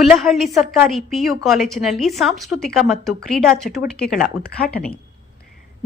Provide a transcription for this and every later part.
ಹುಲ್ಲಹಳ್ಳಿ ಸರ್ಕಾರಿ ಪಿಯು ಕಾಲೇಜಿನಲ್ಲಿ ಸಾಂಸ್ಕೃತಿಕ ಮತ್ತು ಕ್ರೀಡಾ ಚಟುವಟಿಕೆಗಳ ಉದ್ಘಾಟನೆ.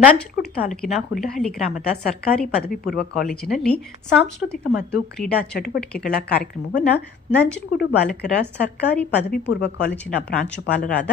ನಂಜನಗೂಡು ತಾಲೂಕಿನ ಹುಲ್ಲಹಳ್ಳಿ ಗ್ರಾಮದ ಸರ್ಕಾರಿ ಪದವಿ ಪೂರ್ವ ಕಾಲೇಜಿನಲ್ಲಿ ಸಾಂಸ್ಕೃತಿಕ ಮತ್ತು ಕ್ರೀಡಾ ಚಟುವಟಿಕೆಗಳ ಕಾರ್ಯಕ್ರಮವನ್ನು ನಂಜನಗೂಡು ಬಾಲಕರ ಸರ್ಕಾರಿ ಪದವಿ ಪೂರ್ವ ಕಾಲೇಜಿನ ಪ್ರಾಂಶುಪಾಲರಾದ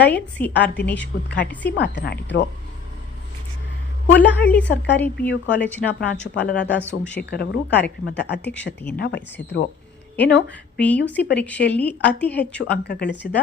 ಲಯನ್ ಸಿಆರ್ ದಿನೇಶ್ ಉದ್ಘಾಟಿಸಿ ಮಾತನಾಡಿದರು. ಹುಲ್ಲಹಳ್ಳಿ ಸರ್ಕಾರಿ ಪಿಯು ಕಾಲೇಜಿನ ಪ್ರಾಂಶುಪಾಲರಾದ ಸೋಮಶೇಖರ್ ಅವರು ಕಾರ್ಯಕ್ರಮದ ಅಧ್ಯಕ್ಷತೆಯನ್ನು ವಹಿಸಿದರು. ಇನ್ನು ಸಿ ಪರೀಕ್ಷೆಯಲ್ಲಿ ಅತಿ ಹೆಚ್ಚು ಅಂಕ ಗಳಿಸಿದ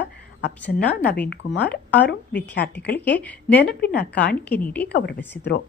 ಅಪ್ಸನ್ನ ನವೀನ್ ಕುಮಾರ್, ಅರುಣ್ ವಿದ್ಯಾರ್ಥಿಗಳಿಗೆ ನೆನಪಿನ ಕಾಣಿಕೆ ನೀಡಿ ಗೌರವಿಸಿದರು.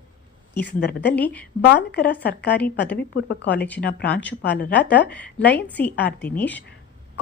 ಈ ಸಂದರ್ಭದಲ್ಲಿ ಬಾಲಕರ ಸರ್ಕಾರಿ ಪದವಿ ಪೂರ್ವ ಕಾಲೇಜಿನ ಪ್ರಾಂಶುಪಾಲರಾದ lion C R Dinesh,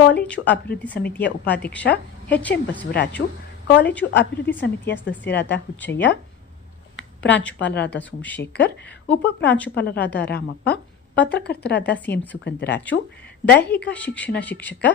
college ಅಭಿವೃದ್ಧಿ ಸಮಿತಿಯ ಉಪಾಧ್ಯಕ್ಷ ಎಚ್ಎಂ ಬಸವರಾಜು, ಕಾಲೇಜು ಅಭಿವೃದ್ಧಿ ಸಮಿತಿಯ ಸದಸ್ಯರಾದ ಹುಚ್ಚಯ್ಯ, ಪ್ರಾಂಶುಪಾಲರಾದ ಸೋಮಶೇಖರ್, ಉಪ ಪ್ರಾಂಶುಪಾಲರಾದ ರಾಮಪ್ಪ ಪತ್ರಕರ್ತರಾದ ಸಿಎಂ ಸುಗಂಧರಾಜು ದೈಹಿಕ ಶಿಕ್ಷಣ ಶಿಕ್ಷಕ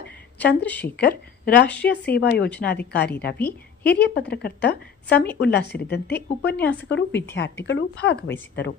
ಚಂದ್ರಶೇಖರ್, ರಾಷ್ಟ್ರೀಯ ಸೇವಾ ಯೋಜನಾಧಿಕಾರಿ ರವಿ, ಹಿರಿಯ ಪತ್ರಕರ್ತ ಸಮಿ ಉಲ್ಲಾ ಸೇರಿದಂತೆ ಉಪನ್ಯಾಸಕರು, ವಿದ್ಯಾರ್ಥಿಗಳು ಭಾಗವಹಿಸಿದರು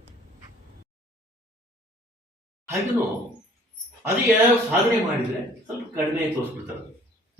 ಅದು ಯಾರು ಸಾಧನೆ ಮಾಡಿದ್ರೆ ಸ್ವಲ್ಪ ಕಡಿಮೆ ತೋರಿಸ್ಬಿಡ್ತಾರೆ.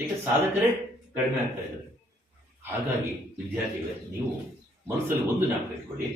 ಈಗ ಸಾಧಕರೇ ಕಡಿಮೆ ಆಗ್ತಾ ಇದ್ದಾರೆ. ಹಾಗಾಗಿ ವಿದ್ಯಾರ್ಥಿಗಳೇ, ನೀವು ಮನಸ್ಸಲ್ಲಿ ಒಂದು ಜ್ಞಾಪಕ ಇಟ್ಕೊಳ್ಳಿ.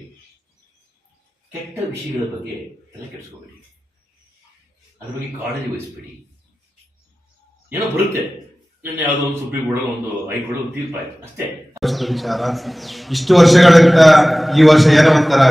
ಕೆಟ್ಟ ವಿಷಯಗಳ ಬಗ್ಗೆ ತಲೆ ಕೆಡಿಸ್ಕೋಬೇಡಿ. ಅದ್ರ ಬಗ್ಗೆ ಕಾಳಜಿ ವಹಿಸ್ಬಿಡಿ. ಏನೋ ಬರುತ್ತೆ. ನಿನ್ನೆ ಯಾವುದೋ ಒಂದು ಸುಪ್ರೀಂ ಕೋರ್ಟಲ್ಲಿ ಒಂದು ಹೈಕೋರ್ಟ್ ತೀರ್ಪಾಯ್ತು. ಅಷ್ಟೇ. ಇಷ್ಟು ವರ್ಷಗಳಿಂದ ಈ ವರ್ಷ ಏನೋ ಒಂಥರ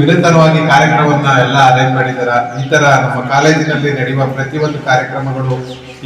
ವಿನೂತನವಾಗಿ ಕಾರ್ಯಕ್ರಮವನ್ನ ಎಲ್ಲ ಅರೇಂಜ್ ಮಾಡಿದಾರ. ಈ ತರ ನಮ್ಮ ಕಾಲೇಜಿನಲ್ಲಿ ನಡೆಯುವ ಪ್ರತಿಯೊಂದು ಕಾರ್ಯಕ್ರಮಗಳು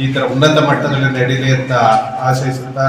ಈ ತರ ಉನ್ನತ ಮಟ್ಟದಲ್ಲಿ ನಡೀಲಿ ಅಂತ ಆಶಯಿಸುತ್ತಾ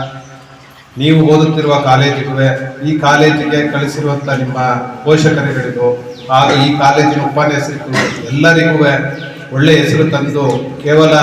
ನೀವು ಓದುತ್ತಿರುವ ಕಾಲೇಜಿಗೂ ಈ ಕಾಲೇಜಿಗೆ ಕಳಿಸಿರುವಂತ ನಿಮ್ಮ ಪೋಷಕರುಗಳಿಗೂ ಹಾಗೂ ಈ ಕಾಲೇಜಿನ ಉಪನ್ಯಾಸಕರು ಎಲ್ಲರಿಗೂ ಒಳ್ಳೆ ಹೆಸರು ತಂದು ಕೇವಲ